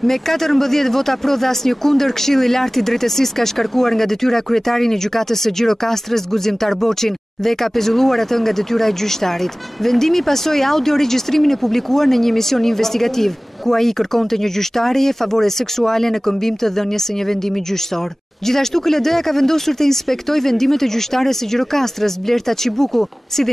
Me katërmbëdhjetë vota pro dhe asnjë kundër, Këshilli i Lartë i Drejtësisë ka shkarkuar nga detyra kryetarin e Gjykatës së Gjirokastrës, Guximtar Boçin, dhe ka pezulluar atë nga detyra e gjyqtarit. Vendimi pasoi audio-regjistrimin e publikuar në një emision investigativ, ku ai i kërkonte një gjyqtareje favore seksuale në këmbim të dhënies së një vendimi gjyqësor. Gjithashtu KLD-ja ka vendosur të inspektojë vendimet e gjyqtares së Gjirokastrës, Blerta Çibuku, si dhe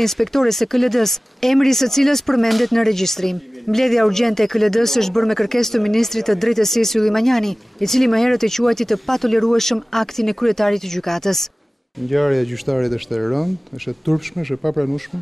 inspektores së KLD-së, emri i së cilës përmendet në regjistrim. Mbledhja urgjente e KLD-së është bërë me kërkesë të ministrit të Drejtësisë Ylli Manjani, i cili më herët e quajti të patolerueshëm aktin e kryetarit të gjykatës. Ngjarja e gjyqtarit është e rëndë, është e turpshme, është e papranueshme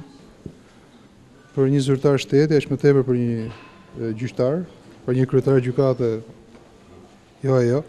për një zyrtar shteti, aq më tepër për një gjyqtar, për një kryetar gjykate, Jo ajo.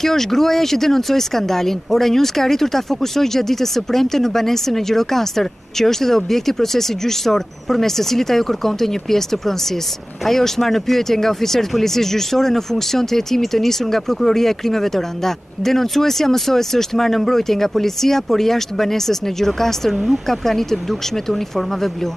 Kjo është gruaja që denoncoi skandalin. Ora News ka arritur ta fokusojë gjatë ditës së premte në banesën në Gjirokastër, që është edhe objekt i procesit gjyqësor, përmes të cilit ajo kërkonte një pjesë të pronësisë. Ajo është marrë në pyetje nga oficerë të Policisë Gjyqësore në funksion të hetimit të nisur nga Prokuroria e Krimeve të Rënda. Denoncuesja mësohet se është marrë në mbrojtje nga policia, por jashtë banesës në Gjirokastër nuk ka prani të dukshme të uniformave blu.